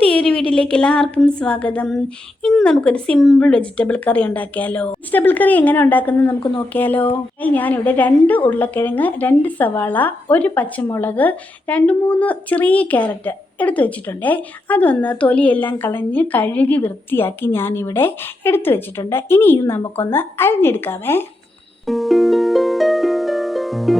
പുതിയൊരു വീഡിയോയിലേക്ക് എല്ലാവർക്കും സ്വാഗതം. ഇന്ന് നമുക്കൊരു സിമ്പിൾ വെജിറ്റബിൾ കറി ഉണ്ടാക്കിയാലോ? വെജിറ്റബിൾ കറി എങ്ങനെ ഉണ്ടാക്കുന്നത് നമുക്ക് നോക്കിയാലോ? ഞാനിവിടെ രണ്ട് ഉരുളക്കിഴങ്ങ് രണ്ട് സവാള ഒരു പച്ചമുളക് രണ്ട് മൂന്ന് ചെറിയ ക്യാരറ്റ് എടുത്തു വെച്ചിട്ടുണ്ട്. അതൊന്ന് തൊലിയെല്ലാം കളഞ്ഞ് കഴുകി വൃത്തിയാക്കി ഞാനിവിടെ എടുത്തു വെച്ചിട്ടുണ്ട്. ഇനി ഇത് നമുക്കൊന്ന് അരിഞ്ഞെടുക്കാമേ.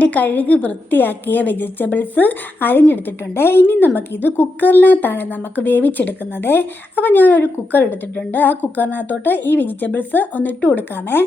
അതിന്റെ കഴുകി വൃത്തിയാക്കിയ വെജിറ്റബിൾസ് അരിഞ്ഞെടുത്തിട്ടുണ്ട്. ഇനി നമുക്കിത് കുക്കറിനകത്താണ് നമുക്ക് വേവിച്ചെടുക്കുന്നത്. അപ്പോൾ ഞാനൊരു കുക്കർ എടുത്തിട്ടുണ്ട്. ആ കുക്കറിനകത്തോട്ട് ഈ വെജിറ്റബിൾസ് ഒന്നിട്ട് കൊടുക്കാമേ.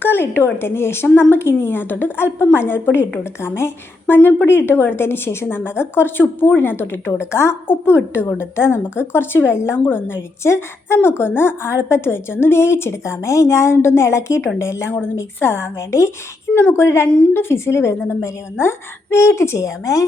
കുക്കറിൽ ഇട്ട് കൊടുത്തതിന് ശേഷം നമുക്ക് ഇനി ഇതിനകത്തോട്ട് അല്പം മഞ്ഞൾപ്പൊടി ഇട്ട് കൊടുക്കാമേ. മഞ്ഞൾപ്പൊടി ഇട്ട് കൊടുത്തതിന് ശേഷം നമുക്ക് കുറച്ച് ഉപ്പ് കൂടി ഇതിനകത്തോട്ട് ഇട്ട് കൊടുക്കാം. ഉപ്പ് ഇട്ട് കൊടുത്ത് നമുക്ക് കുറച്ച് വെള്ളം കൂടെ ഒന്ന് ഒഴിച്ച് നമുക്കൊന്ന് അടുപ്പത്ത് വെച്ചൊന്ന് വേവിച്ചെടുക്കാമേ. ഞാൻ ഇതൊന്ന് ഇളക്കിയിട്ടുണ്ട്. എല്ലാം കൂടെ ഒന്ന് മിക്സ് ആകാൻ വേണ്ടി. ഇനി നമുക്കൊരു രണ്ട് ഫിസിൽ വരുന്നിടം വരെ ഒന്ന് വെയിറ്റ് ചെയ്യാമേ.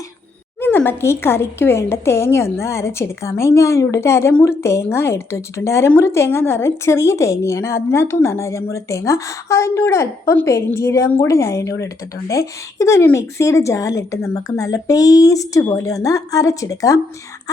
നമുക്ക് ഈ കറിക്ക് വേണ്ട തേങ്ങ ഒന്ന് അരച്ചെടുക്കാമേ. ഞാനിവിടെ ഒരു അരമുറി തേങ്ങ എടുത്തു വെച്ചിട്ടുണ്ട്. അരമുറി തേങ്ങ എന്ന് പറഞ്ഞാൽ ചെറിയ തേങ്ങയാണ്. അതിനകത്തു നിന്നാണ് അരമുറി തേങ്ങ. അതിന്റെ കൂടെ അല്പം പെരിഞ്ചീരകം കൂടി ഞാൻ അതിന്റെ കൂടെ എടുത്തിട്ടുണ്ട്. ഇതൊരു മിക്സിയുടെ ജാലിട്ട് നമുക്ക് നല്ല പേസ്റ്റ് പോലെ ഒന്ന് അരച്ചെടുക്കാം.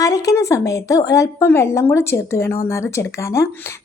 അരയ്ക്കുന്ന സമയത്ത് ഒരല്പം വെള്ളം കൂടെ ചേർത്ത് വേണം ഒന്ന് അരച്ചെടുക്കാൻ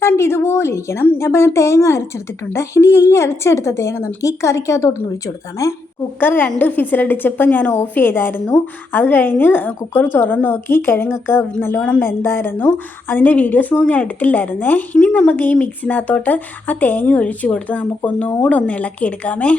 രണ്ട് ഇതുപോലെ ഇരിക്കണം. അപ്പോൾ ഞാൻ തേങ്ങ അരച്ചെടുത്തിട്ടുണ്ട്. ഇനി ഈ അരച്ചെടുത്ത തേങ്ങ നമുക്ക് ഈ കറിക്കകത്തോട്ടൊന്ന് ഒഴിച്ചു കൊടുക്കാമേ. കുക്കർ രണ്ട് ഫിസിലടിച്ചപ്പോൾ ഞാൻ ഓഫ് ചെയ്തായിരുന്നു. അത് കഴിഞ്ഞ് കുക്കർ തുറന്ന് നോക്കി കിഴങ്ങൊക്കെ നല്ലോണം വെന്തായിരുന്നു. അതിന്റെ വീഡിയോസൊന്നും ഞാൻ എടുത്തില്ലായിരുന്നേ. ഇനി നമുക്ക് ഈ മിക്സിനകത്തോട്ട് ആ തേങ്ങ ഒഴിച്ച് കൊടുത്ത് നമുക്കൊന്നുകൂടെ ഒന്ന് ഇളക്കിയെടുക്കാമേ.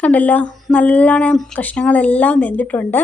കണ്ടല്ലോ നല്ലോണം കഷ്ണങ്ങളെല്ലാം വെന്തിട്ടുണ്ട്.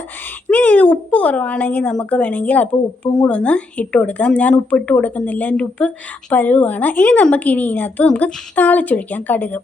ഇനി ഇത് ഉപ്പ് കുറവാണെങ്കിൽ നമുക്ക് വേണമെങ്കിൽ അപ്പോൾ ഉപ്പും കൂടെ ഒന്ന് ഇട്ട് കൊടുക്കാം. ഞാൻ ഉപ്പ് ഇട്ട് കൊടുക്കുന്നില്ല എന്റെ ഉപ്പ് പരുവാണ്. ഇനി നമുക്ക് ഇനി ഇതിനകത്ത് നമുക്ക് താളിച്ചൊഴിക്കാം കടുക്.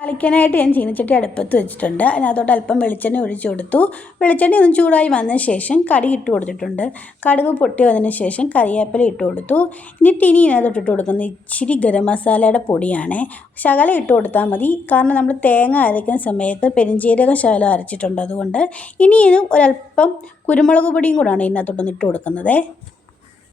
താളിക്കാനായിട്ട് ഞാൻ ചീനച്ചട്ടി അടുപ്പത്ത് വെച്ചിട്ടുണ്ട്. അതിനകത്തോട്ട് അല്പം വെളിച്ചെണ്ണ ഒഴിച്ചു കൊടുത്തു. വെളിച്ചെണ്ണ ഒന്ന് ചൂടായി വന്ന ശേഷം കടി ഇട്ട് കൊടുത്തിട്ടുണ്ട്. കടുക് പൊട്ടി വന്നതിന് ശേഷം കറിവേപ്പില ഇട്ട് കൊടുത്തു. എന്നിട്ട് ഇനി ഇതിനകത്തോട്ട് ഇട്ട് കൊടുക്കുന്നത് ഇച്ചിരി ഗരം മസാലയുടെ പൊടിയാണ്. ശകലം ഇട്ട് കൊടുത്താൽ മതി. കാരണം നമ്മൾ തേങ്ങ അരയ്ക്കുന്ന സമയത്ത് പെരിഞ്ചീരക ശകലം അരച്ചിട്ടുണ്ട്. അതുകൊണ്ട് ഇനി ഇത് ഒരല്പം കുരുമുളക് പൊടിയും കൂടാണ് ഇതിനകത്തോട്ടൊന്ന് ഇട്ട് കൊടുക്കുന്നത്.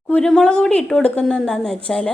കുരുമുളക് പൊടി ഇട്ട് കൊടുക്കുന്നത് എന്താണെന്ന് വെച്ചാൽ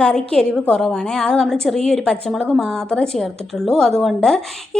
കറിക്ക് എരിവ് കുറവാണ്. ആ നമ്മൾ ചെറിയൊരു പച്ചമുളക് മാത്രമേ ചേർത്തിട്ടുള്ളൂ. അതുകൊണ്ട്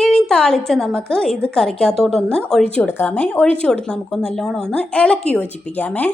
ഇനി താളിച്ച് നമുക്ക് ഇത് കറിക്കകത്തോട്ടൊന്ന് ഒഴിച്ചു കൊടുക്കാമേ. ഒഴിച്ചു കൊടുത്ത് നമുക്ക് നല്ലോണം ഒന്ന് ഇളക്കി യോജിപ്പിക്കാമേ.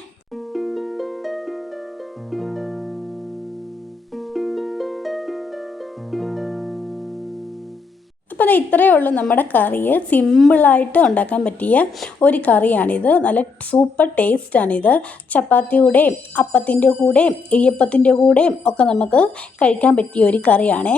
അപ്പോൾ ഇത്രയേ ഉള്ളൂ നമ്മുടെ കറി. സിമ്പിളായിട്ട് ഉണ്ടാക്കാൻ പറ്റിയ ഒരു കറിയാണിത്. നല്ല സൂപ്പർ ടേസ്റ്റാണിത് ചപ്പാത്തിയുടെയും അപ്പത്തിന്റെ കൂടെയും ഇടിയപ്പത്തിന്റെ കൂടെയും ഒക്കെ നമുക്ക് കഴിക്കാൻ പറ്റിയ ഒരു കറിയാണേ.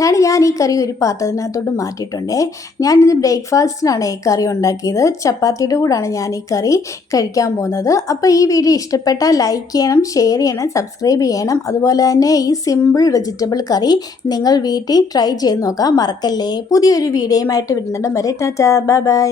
ഞാൻ ഞാൻ ഈ കറി ഒരു പാത്രത്തിനകത്തോട്ട് മാറ്റിയിട്ടുണ്ടേ. ഞാനിത് ബ്രേക്ക്ഫാസ്റ്റിനാണ് ഈ കറി ഉണ്ടാക്കിയത്. ചപ്പാത്തിയുടെ കൂടാണ് ഞാൻ ഈ കറി കഴിക്കാൻ പോകുന്നത്. അപ്പോൾ ഈ വീഡിയോ ഇഷ്ടപ്പെട്ടാൽ ലൈക്ക് ചെയ്യണം ഷെയർ ചെയ്യണം സബ്സ്ക്രൈബ് ചെയ്യണം. അതുപോലെ തന്നെ ഈ സിമ്പിൾ വെജിറ്റബിൾ കറി നിങ്ങൾ വീട്ടിൽ ട്രൈ ചെയ്ത് നോക്കാം മറക്കല്ലേ. പുതിയൊരു വീഡിയോയുമായിട്ട് വരുന്നുണ്ട് വരെ ടാറ്റാ ബൈ ബൈ.